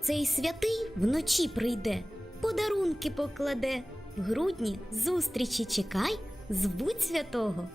Цей святий вночі прийде, подарунки покладе. В грудні зустрічі чекай, звуть святого.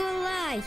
Миколай.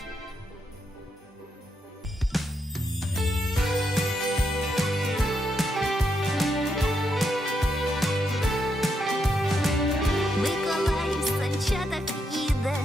Миколай в санчатах їде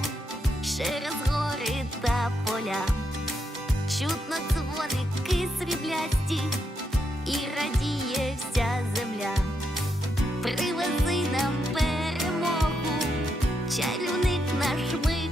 через гори та поля. Чутно дзвоники сріблясті і радіє вся земля. Привези нам перемогу, чарівник наш Миколай,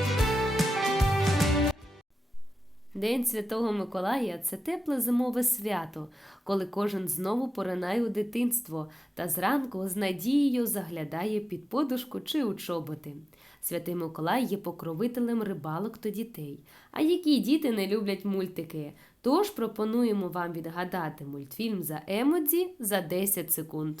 День Святого Миколая це тепле зимове свято, коли кожен знову поринає у дитинство та зранку з надією заглядає під подушку чи у чоботи. Святий Миколай є покровителем рибалок та дітей. А які діти не люблять мультики? Тож пропонуємо вам відгадати мультфільм за емодзі за 10 секунд.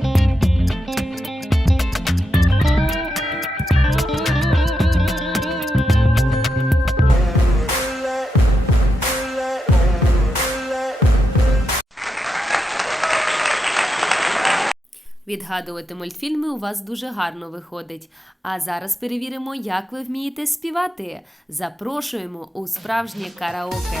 Відгадувати мультфільми у вас дуже гарно виходить. А зараз перевіримо, як ви вмієте співати. Запрошуємо у справжнє караоке.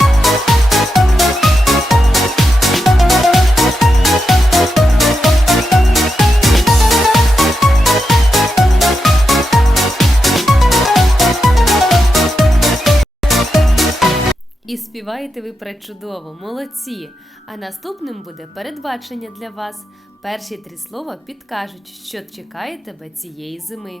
Співаєте ви пречудово, молодці! А наступним буде передбачення для вас. Перші три слова підкажуть, що чекає тебе цієї зими.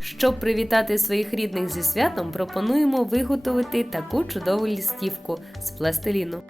Щоб привітати своїх рідних зі святом, пропонуємо виготовити таку чудову лістівку з пластиліну.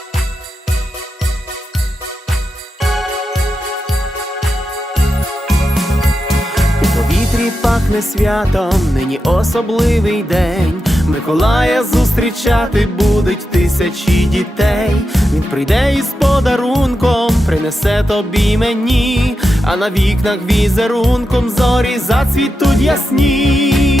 Повітрі пахне святом, нині особливий день. Миколая зустрічати будуть тисячі дітей. Він прийде із подарунком, принесе тобі мені, а на вікнах візерунком зорі зацвітуть ясні.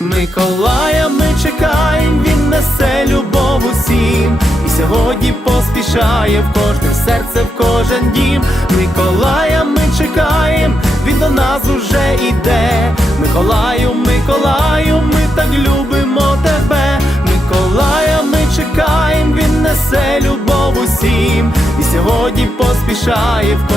Миколая ми чекаєм, він несе любов усім. І сьогодні поспішає в кожне серце, в кожен дім. Миколая ми чекаєм, він до нас уже іде. Миколаю, Миколаю, ми так любимо тебе. Миколая ми чекаєм, він несе любов усім. І сьогодні поспішає в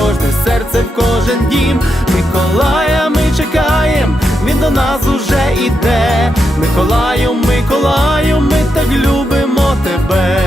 кожне серце, в кожен дім. Миколая ми чекаєм, він до нас уже іде. Миколаю, Миколаю, ми так любимо тебе.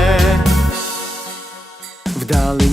Вдалині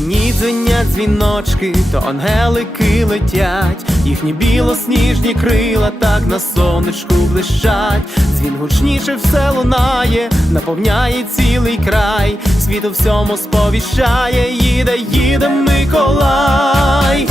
дзвенять дзвіночки, то ангелики летять, їхні білосніжні крила так на сонечку блищать. Дзвін гучніше все лунає, наповняє цілий край, світ у всьому сповіщає, їде, їде Миколай.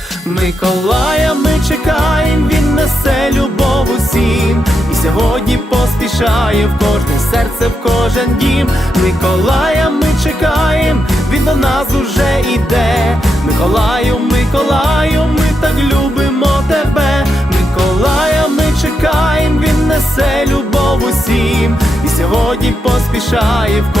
Миколая ми чекаєм, він несе любов усім. Сьогодні поспішає в кожне серце, в кожен дім. Миколая ми чекаєм, він до нас уже іде. Миколаю, Миколаю, ми так любимо тебе. Миколая ми чекаєм, він несе любов усім. І сьогодні поспішає в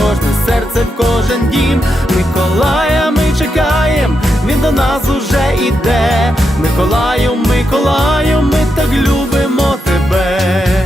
кожне серце, в кожен дім. Миколая ми чекаєм, він до нас уже іде. Миколаю, Миколаю, ми так любимо тебе.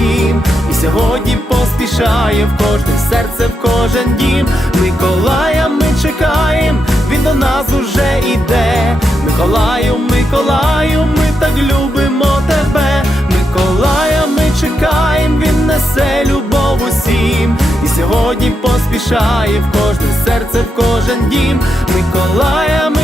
Усім. І сьогодні поспішає в кожне серце, в кожен дім. Миколая ми чекаєм, він до нас уже іде. Миколаю, Миколаю, ми так любимо тебе. Миколая ми чекаєм, він несе любов усім. І сьогодні поспішає в кожне серце, в кожен дім. Миколая ми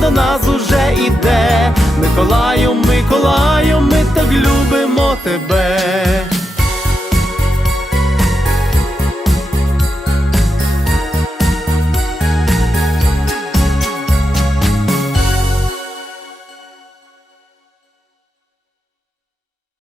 до нас уже іде. Миколаю, Миколаю, ми так любимо тебе.